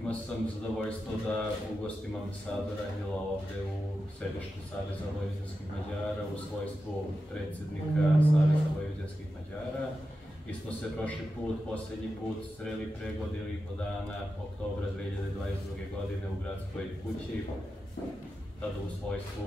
Imao sam zadovoljstvo da ugostim ambasadora Angela ovde u sedištu Saveza vojvođanskih Mađara u svojstvu predsjednika Saveza vojvođanskih Mađara. Mi smo se prošli put, posljednji put sreli pre godine i po dana, oktobra 2022. godine u gradskoj kući, tada u svojstvu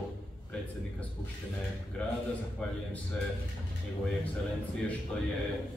predsjednika Skupštine grada. Zahvaljujem se njegove ekscelencije što je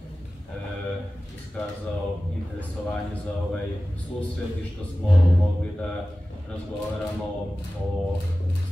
iskazao interesovanje za ovaj susret i što smo mogli da razgovaramo o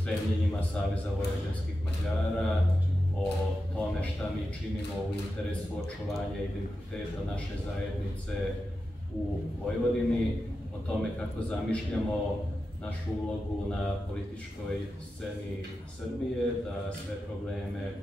stremljenjima Saveza vojvođanskih Mađara, o tome šta mi činimo u interesu očuvanja identiteta naše zajednice u Vojvodini, o tome kako zamišljamo našu ulogu na političkoj sceni Srbije, da sve probleme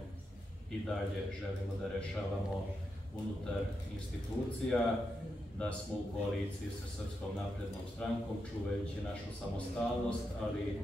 i dalje želimo da rešavamo unutar institucija, da smo u koaliciji sa Srpskom naprednom strankom, čuvajući našu samostalnost, ali e,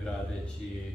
gradeći e,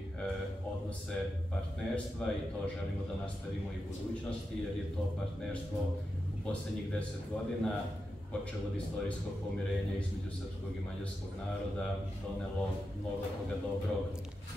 odnose partnerstva i to želimo da nastavimo i u budućnosti, jer je to partnerstvo u poslednjih deset godina počelo od istorijskog pomirenja između srpskog i mađarskog naroda, donelo mnogo toga dobrog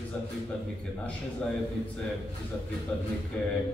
i za pripadnike naše zajednice, i za pripadnike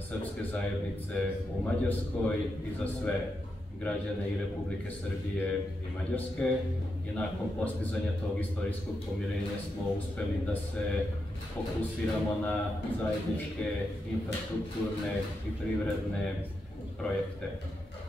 srpske zajednice u Mađarskoj i za sve građane i Republike Srbije i Mađarske i nakon postizanja tog istorijskog pomirenja smo uspeli da se fokusiramo na zajedničke infrastrukturne i privredne projekte.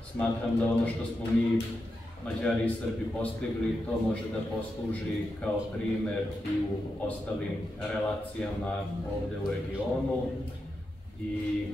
Smatram da ono što smo mi Mađari i Srbi postigli, to može da posluži kao primer i u ostalim relacijama ovde u regionu i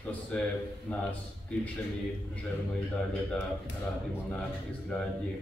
što se nas tiče mi želimo i dalje da radimo na izgradnji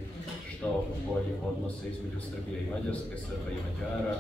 što boljih odnose između Srbije i Mađarske, Srba i Mađara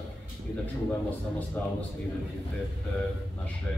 i da čuvamo samostalnost i identitet e, naše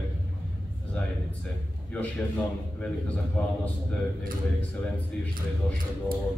zajednice. Još jednom velika zahvalnost e, njegove ekscelenciji što je došao do ovog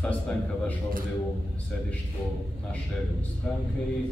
sastanka baš ovde u sedištu naše stranke i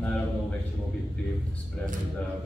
naravno uvek ćemo biti spremni da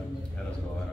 razgovaramo.